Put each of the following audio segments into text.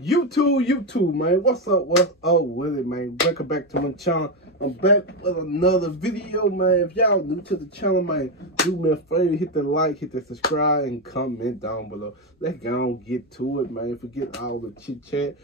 YouTube, YouTube, man. What's up? What's up with it, man? Welcome back to my channel. I'm back with another video, man. If y'all new to the channel, man, do me a favor, hit the like, hit the subscribe, and comment down below. Let's go get to it, man. Forget all the chit chat.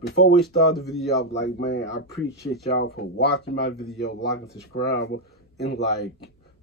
Before we start the video, I'm like, man, I appreciate y'all for watching my video, like and subscribe, and like,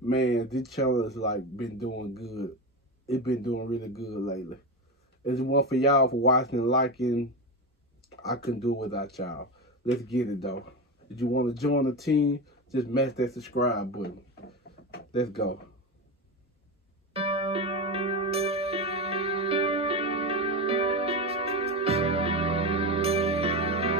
man, this channel has like been doing good. It's been doing really good lately. It's one for y'all for watching and liking. I couldn't do it without y'all. Let's get it though. If you want to join the team, just mash that subscribe button. Let's go.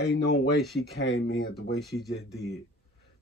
Ain't no way she came in the way she just did.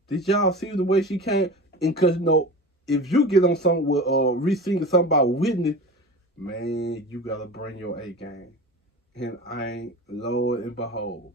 Did y'all see the way she came? And cause you know, if you get on something with uh re-singing something about Whitney, man, you gotta bring your A game. And I ain't Lord and behold,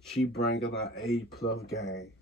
she bringing an A plus game.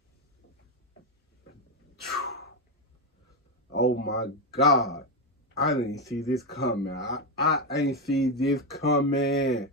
Oh my God. I didn't see this coming. I, I ain't see this coming.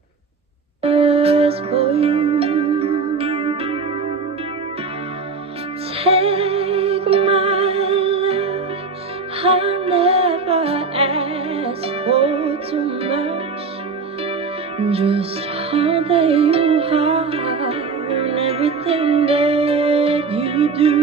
Take my love. I never asked for too much. Just how that you are and everything that you do.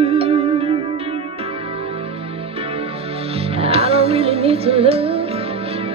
I don't really need to look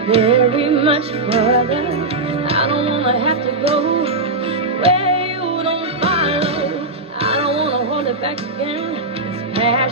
very much further.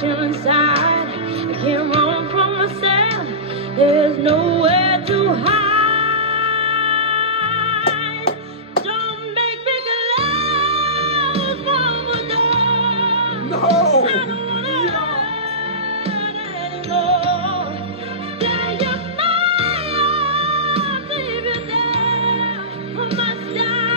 Passion inside,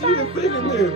she is singing this.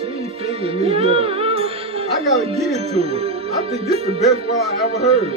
She's singing this. I gotta get into it. I think this is the best one I ever heard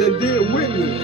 that did witness.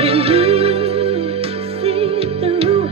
Whitney. you see through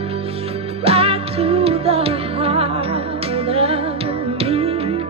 right to the heart of me,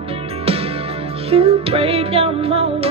you break down my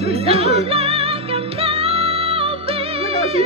she used it. Look how she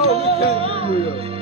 Oh, we can't.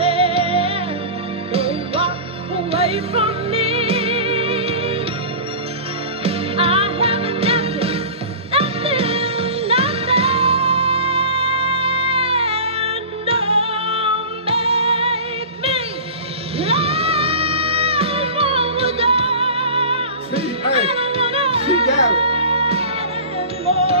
Man.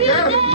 there.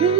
Man,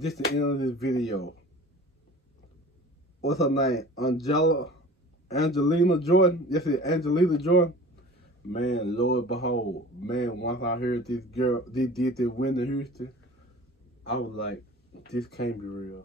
just the end of this video. What's her name? Angela, Angelina Jordan. Yes, it's Angelina Jordan. Man, Lord behold, man. Once I heard this girl, they did this Whitney Houston, I was like, this can't be real.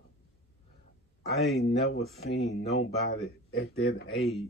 I ain't never seen nobody at that age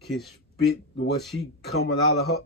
can spit what she coming out of her.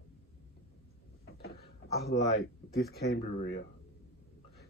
I was like, this can't be real.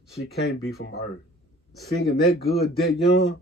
She can't be from Earth. Singing that good, that young.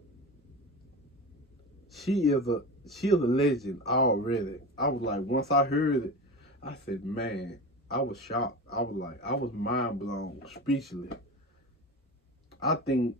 She is a she is a legend already. I was like, once I heard it, I said, man, I was shocked. I was like, I was mind blown, speechless. I think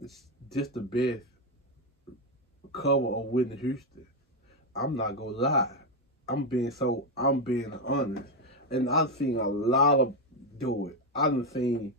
it's just the best cover of Whitney Houston. I'm not gonna lie. I'm being so I'm being honest. And I've seen a lot of do it. I've seen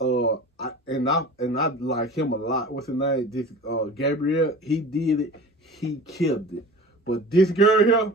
uh I, and I and I like him a lot. What's his name? This uh Gabriel, he did it, he killed it. But this girl here,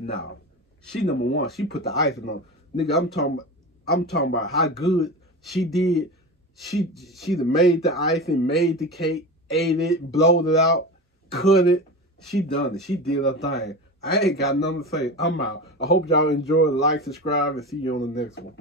no. She number one. She put the icing on. Nigga, I'm talking I'm talking about how good she did. She she made the icing, made the cake, ate it, blowed it out, cut it. She done it. She did her thing. I ain't got nothing to say. I'm out. I hope y'all enjoy. Like, subscribe, and see you on the next one.